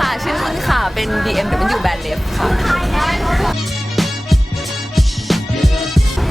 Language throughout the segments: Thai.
ค่ะ ชื่อคุณค่ะ เป็น BMW Band l e f ค่ะ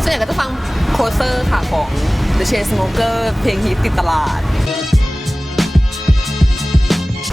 ส่วนใหญ่ก็จะฟัง Closer ค่ะ ของ The Chainsmokers เพลงฮิตติดตลาด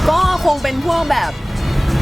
ก็คงเป็นพวกแบบ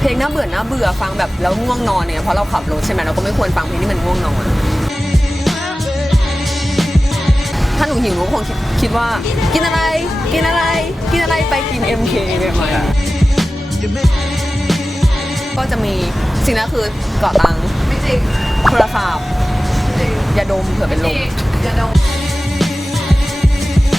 เพลงน่าเบื่อน่าเบื่อฟังแบบแล้วง่วงนอนเนี่ยเพราะเราขับรถใช่ไหมเราก็ไม่ควรฟังเพลงที่มันง่วงนอน ถ้าหนูหิวหนูก็คงคิดคิดว่า กินอะไร กินอะไร กินอะไรไปกิน MK เนี่ยมา ก็จะมีสิ่งนั้นคือเกาะตังค์โทรศัพท์ยาดมเผื่อเป็นลม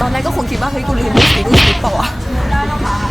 ตอนแรกก็คงคิดว่าเฮ้ยกูลืมลิปสติกลิปสติกเปล่าวะ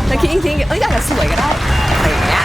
แต่คิดจริงๆเอ้ยอยากจะสวยก็ได้อะไรอย่างเงี้ย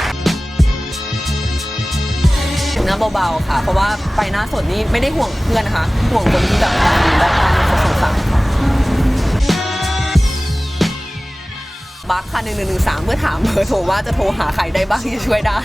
หน้าเบาๆค่ะ เพราะว่าไปหน้าสดนี่ไม่ได้ห่วงเพื่อนนะคะ ห่วงคนที่แบบอยู่ด้านข้างเขาสงสาร บัคค่ะหนึ่งหนึ่งหนึ่งสามเพื่อถามเบอร์โทรว่าจะโทรหาใครได้บ้างที่จะช่วยได้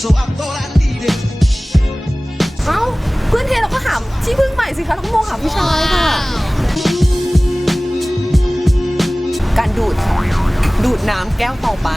So I thought I needed เอ้าเพื่อนเทเราก็หาที่พึ่งใหม่สิคะเราก็มองหาผู้ชายค่ะ การดูดดูดน้ำแก้วต่อไป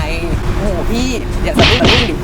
โอ้โหพี่อย่าสะดุ้งสะดุ้งดิ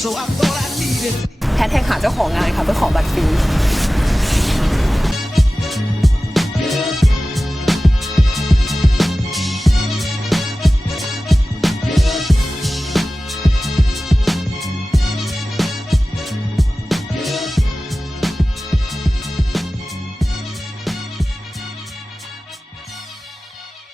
So I thought I needed แฮชแท็กหาเจ้าของงานค่ะเพื่อขอบัตรฟรี